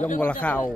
jongol kaw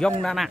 jong nanak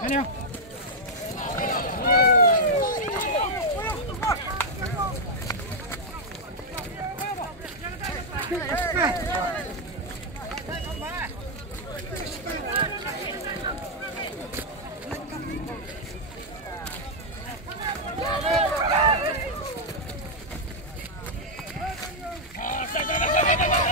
아니야. Hey, hey, hey, hey.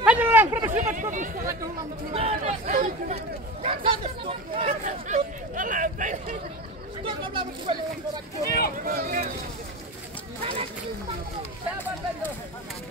Hadi lan, kurban sifat kurban.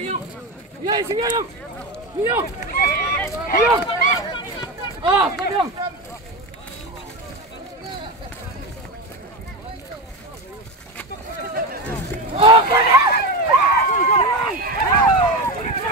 Ей, Семенов! Семенов! Семенов! А, пойдем! О,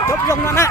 Đốc dùng nó nè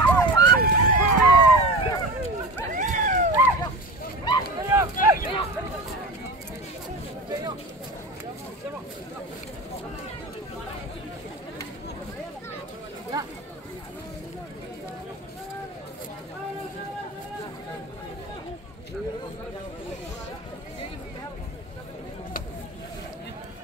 Thank you. 了。